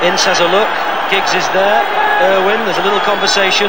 Ince has a look. Giggs is there. Irwin, there's a little conversation.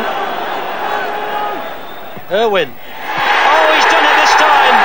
Irwin. Oh, he's done it this time.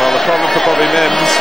Well, the problem for Bobby Mimms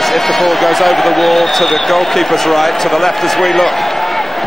is if the ball goes over the wall to the goalkeeper's right, to the left as we look.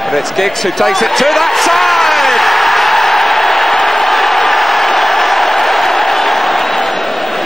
But it's Giggs who takes it to that side!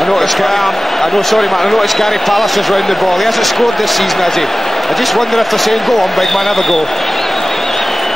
Noticed Brown. Um, I know, sorry, man. I noticed Gary Palace Pallister's round the ball. He hasn't scored this season, has he? I just wonder if they're saying, "Go on, big man, have a go."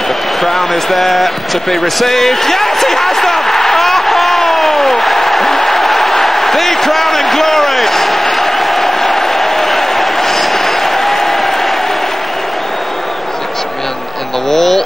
The crown is there to be received. Yes, he has them! Oh! The crown and glory! Six men in the wall.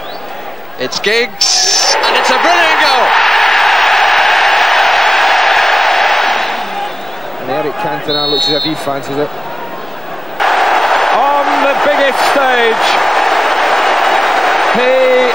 It's Giggs, and it's a brilliant Eric Cantona looks as if he fancies it. On the biggest stage, he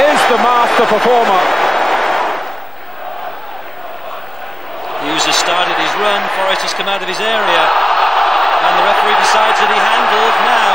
is the master performer. Hughes has started his run. Forrest has come out of his area. And the referee decides that he handled now.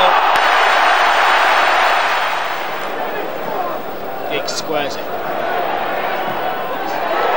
Giggs squares it.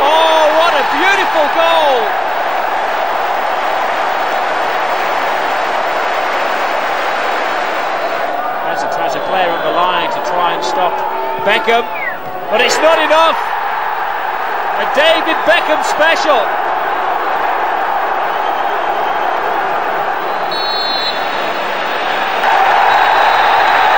Oh, what a beautiful goal! Hansen a player on the line to try and stop Beckham, but it's not enough. A David Beckham special.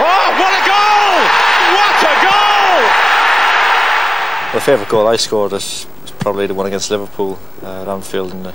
Oh, what a goal! What a goal! My favourite goal I scored is, was probably the one against Liverpool uh, at Anfield in the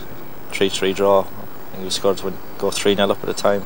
3-3 draw. I think we scored to go 3-0 up at the time.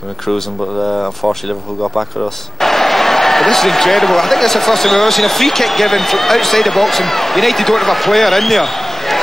We were cruising, but uh, unfortunately Liverpool got back with us. But this is incredible. I think it's the first time we've ever seen a free kick given from outside the box, and United don't have a player in there.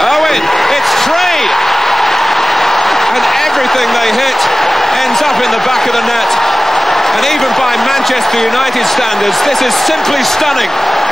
Irwin, it's three! And everything they hit ends up in the back of the net. And even by Manchester United standards, this is simply stunning.